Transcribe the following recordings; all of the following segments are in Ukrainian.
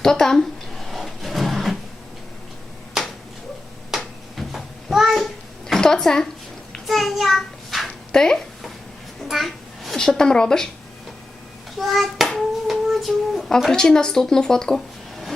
Хто там? Ой, Хто це? це я. Ти? Да. Що там робиш? Плачу. А включи наступну фотку.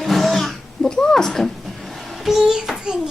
Ні. Будь ласка. Пісня.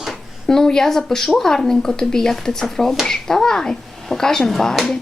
Ну, я запишу гарненько тобі, як ти це робиш. Давай, покажемо бабі.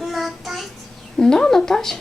Нататі. Ну, Наташа.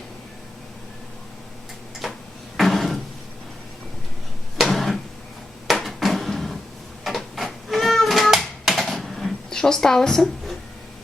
Що сталося?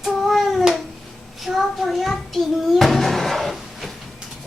Тони, що я підніму?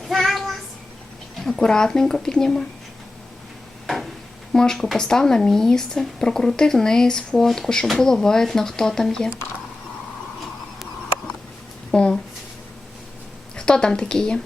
Зараз. Акуратненько піднімай. Машку постав на місце, прокрути вниз фотку, щоб було видно, хто там є. О. Хто там такий є?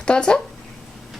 Хто це?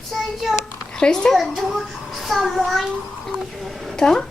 Це я. Христя? Я йду Так?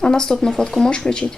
А наступну фотку можеш включити?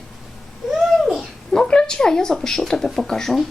Ну, ні. Ну, включай, я запишу, тобі покажу.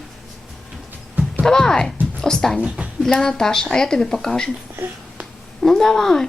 Давай, останнє. Для Наташі, а я тобі покажу. Ну, давай.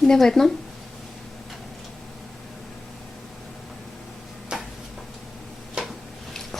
Не видно.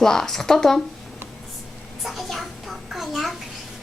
Клас. Хто то? Це я поколяк.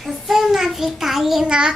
Кристина Віталіна.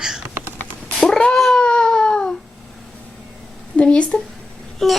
Ура! Де їсти? Ні,